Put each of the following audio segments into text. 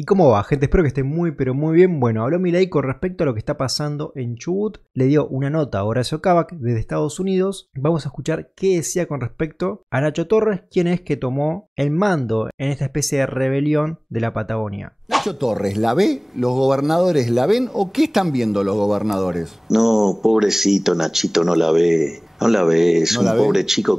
¿Y cómo va, gente? Espero que esté muy, pero muy bien. Bueno, habló Milei con respecto a lo que está pasando en Chubut. Le dio una nota a Horacio Kavak desde Estados Unidos. Vamos a escuchar qué decía con respecto a Nacho Torres, quien es que tomó el mando en esta especie de rebelión de la Patagonia. Nacho Torres, ¿la ve? ¿Los gobernadores la ven? ¿O qué están viendo los gobernadores? No, pobrecito Nachito no la ve. No la ve, es un pobre chico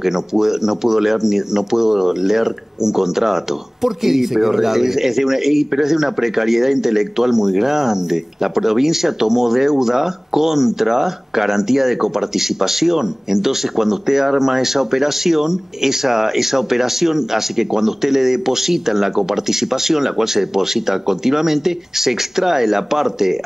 que no pudo, no pudo leer ni, no pudo leer un contrato. ¿Por qué dice pero, que no es, es de una, pero es de una precariedad intelectual muy grande. La provincia tomó deuda contra garantía de coparticipación. Entonces, cuando usted arma esa operación, esa, esa operación hace que cuando usted le depositan la coparticipación, la cual se deposita continuamente, se extrae la parte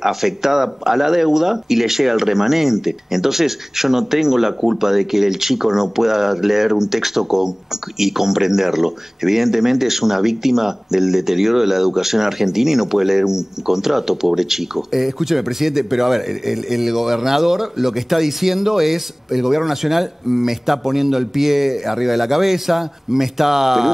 afectada a la deuda y le llega el remanente. Entonces, yo no tengo la culpa de que el chico no pueda leer un texto con, y comprenderlo. Evidentemente es una víctima del deterioro de la educación argentina y no puede leer un contrato, pobre chico. Eh, escúcheme, presidente, pero a ver, el, el, gobernador lo que está diciendo es, el gobierno nacional me está poniendo el pie arriba de la cabeza, me está... Pero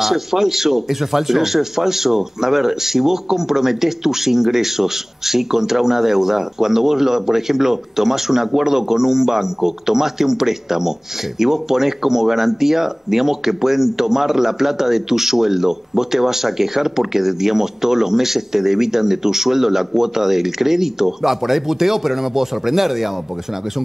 eso es falso. ¿Eso es falso? Pero eso es falso. A ver, si vos comprometés tus ingresos, ¿sí? Contra una deuda, cuando vos, lo, por ejemplo, tomás un acuerdo con un banco, tomaste un préstamo, y vos ponés como garantía, digamos, que pueden tomar la plata de tu sueldo. Vos te vas a quejar porque, digamos, todos los meses te debitan de tu sueldo la cuota del crédito. Ah, por ahí puteo, pero no me puedo sorprender, digamos, porque es, una, es un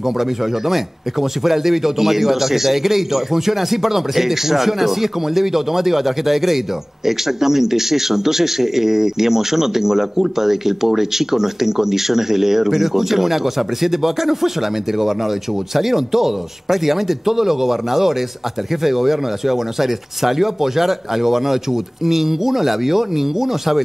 compromiso que yo tomé. Es como si fuera el débito automático entonces, de la tarjeta de crédito. Funciona así, perdón, presidente, exacto. funciona así, es como el débito automático de la tarjeta de crédito. Exactamente, es eso. Entonces, eh, digamos, yo no tengo la culpa de que el pobre chico no esté en condiciones de leer pero un escúcheme una cosa, presidente, porque acá no fue solamente el gobernador de Chubut, salieron todos, prácticamente todos los gobernadores, hasta el jefe de gobierno de la ciudad de Buenos Aires, salió a apoyar al gobernador de Chubut. ¿Ninguno la vio? ¿Ninguno sabe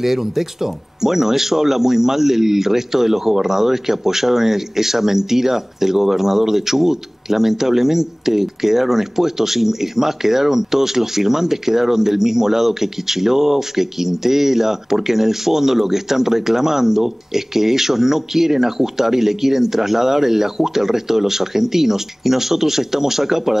leer un texto? Bueno, eso habla muy mal del resto de los gobernadores que apoyaron esa mentira del gobernador de Chubut. Lamentablemente quedaron expuestos, y es más, quedaron, todos los firmantes quedaron del mismo lado que Kichilov, que Quintela, porque en el fondo lo que están reclamando es que ellos no quieren ajustar y le quieren trasladar el ajuste al resto de los argentinos. Y nosotros estamos acá para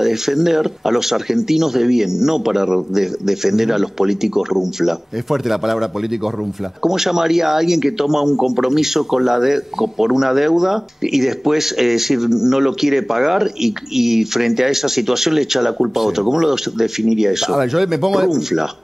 defender a los argentinos de bien, no para de defender a los políticos runfla. Es fuerte la palabra políticos runfla. ¿Cómo llamaría a alguien que toma un compromiso con la de, por una deuda y después eh, decir no lo quiere pagar y, y, frente a esa situación le echa la culpa a otro. ¿Cómo lo definiría eso? A ver, yo me pongo.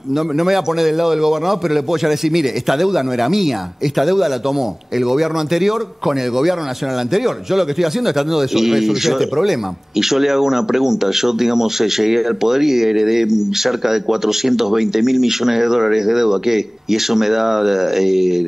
No, no, me voy a poner del lado del gobernador, pero le puedo ya decir: mire, esta deuda no era mía. Esta deuda la tomó el gobierno anterior con el gobierno nacional anterior. Yo lo que estoy haciendo es tratando de resolver este problema. Y yo le hago una pregunta. Yo, digamos, eh, llegué al poder y heredé cerca de 420 mil millones de dólares de deuda. ¿Qué? Y eso me da eh,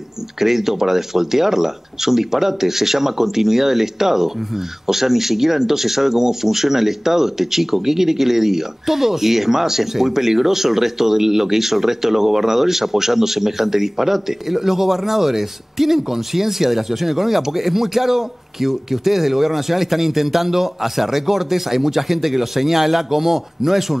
crédito para desfoltearla. Es un disparate. Se llama continuidad del Estado. Uh -huh. O sea, ni siquiera entonces sabe cómo funciona el Estado este chico. ¿Qué quiere que le diga? Todos. Y es más, es Sí. muy peligroso el resto de lo que hizo el resto de los gobernadores apoyando semejante disparate. Eh, Los gobernadores tienen conciencia de la situación económica porque es muy claro que, que ustedes del gobierno nacional están intentando hacer recortes. Hay mucha gente que lo señala como no es un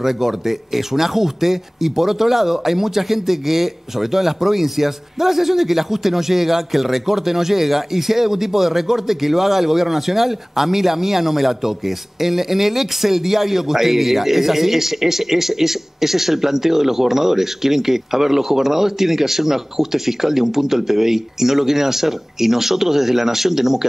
recorte, es un ajuste. Y por otro lado, hay mucha gente que, sobre todo en las provincias, da la sensación de que el ajuste no llega, que el recorte no llega. Y si hay algún tipo de recorte que lo haga el gobierno nacional, a mí la mía no me la toques. En, en el Excel diario que usted Ahí, mira, eh, ¿es así? Ese, ese- es el planteo de los gobernadores. Quieren que, a ver, los gobernadores tienen que hacer un ajuste fiscal de un punto del PBI y no lo quieren hacer. Y nosotros desde la Nación tenemos que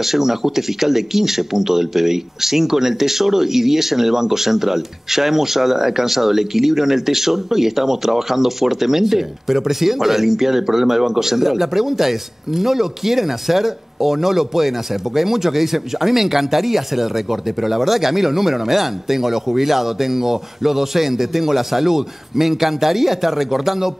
hacer un ajuste fiscal de 15 puntos del PBI. 5 en el Tesoro y 10 en el Banco Central. Ya hemos al- alcanzado el equilibrio en el Tesoro y estamos trabajando fuertemente Pero, presidente, para limpiar el problema del Banco la, La pregunta es, ¿no lo quieren hacer o no lo pueden hacer? Porque hay muchos que dicen, a mí me encantaría hacer el recorte, pero la verdad que a mí los números no me dan. Tengo los jubilados, tengo los docentes, tengo la salud. Me encantaría estar recortando,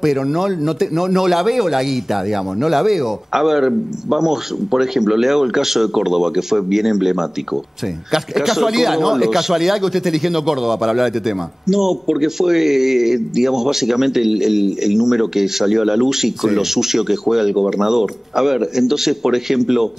pero no, no, te- no, no la veo la guita, digamos, no la veo. A ver, vamos, por ejemplo, le hago el caso de Córdoba, que fue bien emblemático. Sí. Cas- es casualidad, Córdoba, ¿no? Es casualidad que usted esté eligiendo Córdoba para hablar de este tema. No, porque fue, eh, digamos, básicamente el, el- el número que salió a la luz y con Sí. lo sucio que juega el gobernador. A ver, entonces, por ejemplo,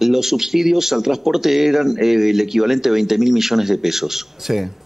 los subsidios al transporte eran eh, el equivalente a 20 mil millones de pesos.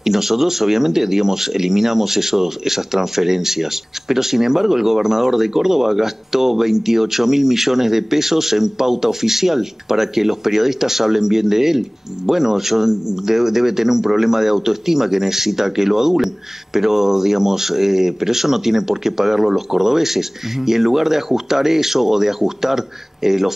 Y nosotros, obviamente, digamos, eliminamos esos, esas transferencias. Pero, sin embargo, el gobernador de Córdoba gastó 28 mil millones de pesos en pauta oficial para que los periodistas hablen bien de él. Bueno, yo, debe, tener un problema de autoestima que necesita que lo adulen, pero, digamos, eh, pero eso no tiene por qué pagarlo los cordobeses. Y en lugar de ajustar eso o de ajustar eh, los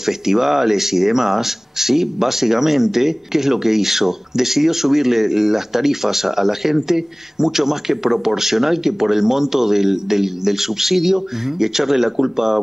festivales y demás, ¿sí? básicamente, ¿qué es lo que hizo? Decidió subirle las tarifas a, la gente mucho más que proporcional que por el monto del, del, subsidio y echarle la culpa,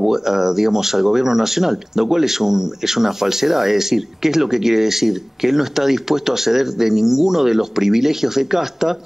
digamos, al gobierno nacional, lo cual es, un, es una falsedad. Es decir, ¿qué es lo que quiere decir? Que él no está dispuesto a ceder de ninguno de los privilegios de casta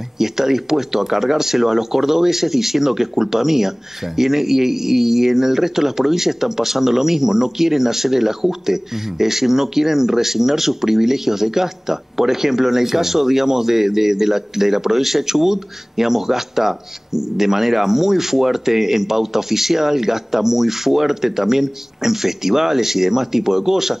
y está dispuesto a cargárselo a los cordobeses diciendo que es culpa mía. Y, en, y, en el resto de las provincias están pasando lo mismo. No quieren hacer el ajuste, es decir, no quieren resignar sus privilegios de casta. Por ejemplo, en el caso, digamos, de, de, la, de la provincia de Chubut, digamos, gasta de manera muy fuerte en pauta oficial, gasta muy fuerte también en festivales y demás tipo de cosas,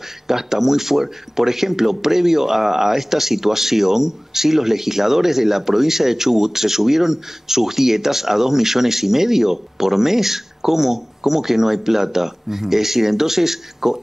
gasta muy fuerte. Por ejemplo, previo a, esta situación, sí, los legisladores de la provincia de Chubut se subieron sus dietas a dos millones y medio por mes. ¿Cómo? ¿Cómo que no hay plata? Es decir, entonces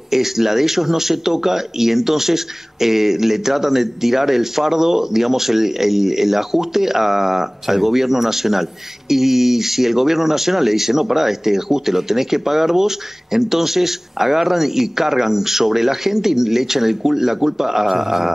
es, la de ellos no se toca y entonces eh, le tratan de tirar el fardo, digamos, el, ajuste al gobierno nacional. Y si el gobierno nacional le dice, no, pará, este ajuste lo tenés que pagar vos, entonces agarran y cargan sobre la gente y le echan el, la culpa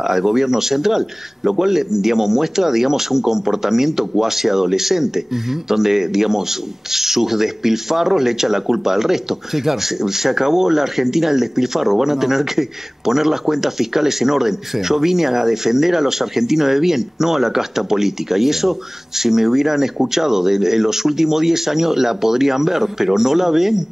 al gobierno central, lo cual, digamos, muestra, digamos, un comportamiento cuasi adolescente, donde, digamos, sus despilfarros le echan la culpa el resto. se, acabó la Argentina del despilfarro, van a tener que poner las cuentas fiscales en orden. Yo vine a defender a los argentinos de bien, no a la casta política. Y eso, si me hubieran escuchado de, los últimos 10 años, la podrían ver, pero no la ven.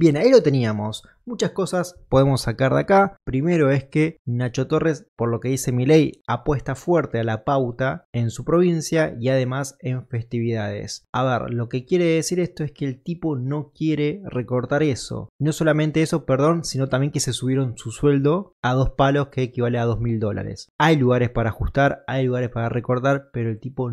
Bien, ahí lo teníamos. Muchas cosas podemos sacar de acá. Primero es que Nacho Torres, por lo que dice mi ley, apuesta fuerte a la pauta en su provincia y además en festividades. A ver, lo que quiere decir esto es que el tipo no quiere recortar eso. No solamente eso, perdón, sino también que se subieron su sueldo a dos palos que equivale a dos mil dólares. Hay lugares para ajustar, hay lugares para recortar, pero el tipo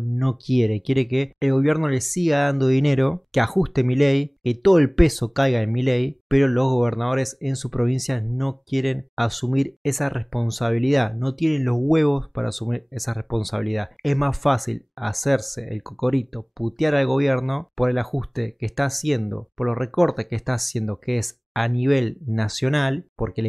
no quiere. Quiere que el gobierno le siga dando dinero, que ajuste mi ley, que todo el peso caiga en mi pero los gobernadores en su provincia no quieren asumir esa responsabilidad, no tienen los huevos para asumir esa responsabilidad. Es más fácil hacerse el cocorito, putear al gobierno por el ajuste que está haciendo, por los recortes que está haciendo, que es a nivel nacional, porque la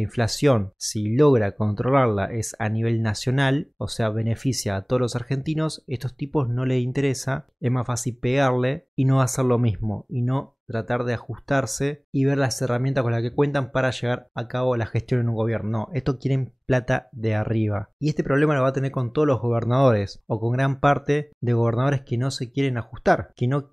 inflación, si logra controlarla, es a nivel nacional, o sea, beneficia a todos los argentinos, estos tipos no les interesa, es más fácil pegarle y no hacer lo mismo, y no tratar de ajustarse y ver las herramientas con las que cuentan para llegar a cabo la gestión en un gobierno. No, esto quieren plata de arriba. Y este problema lo va a tener con todos los gobernadores o con gran parte de gobernadores que no se quieren ajustar, que no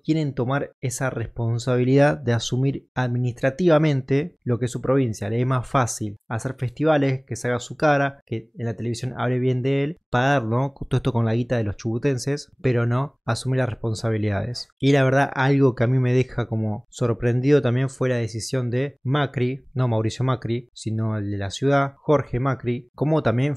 quieren tomar esa responsabilidad de asumir administrativamente lo que es su provincia. Le es más fácil hacer festivales, que se haga su cara, que en la televisión hable bien de él, pagar ¿no? todo esto con la guita de los chubutenses, pero no asumir las responsabilidades. Y la algo que a mí me deja como sorprendido también fue la decisión de Macri, no Mauricio Macri, sino el de la ciudad, Jorge Macri, como también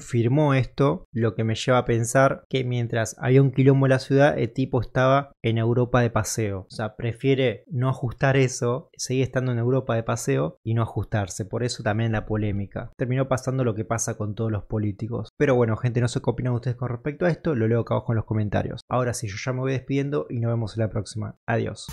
firmó esto, lo que me lleva a pensar que mientras había un quilombo en la ciudad, el tipo estaba en Europa de paseo. O sea, prefiere no ajustar eso, seguir estando en Europa de paseo y no ajustarse. Por eso también la polémica. Terminó pasando lo que pasa con todos los políticos. Pero bueno, gente, no sé qué opinan ustedes con respecto a esto, lo leo acá abajo en los comentarios. Ahora sí, yo ya me voy despidiendo y nos vemos en la próxima. Adiós.